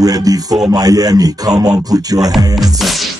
ready for Miami? Come on, put your hands up.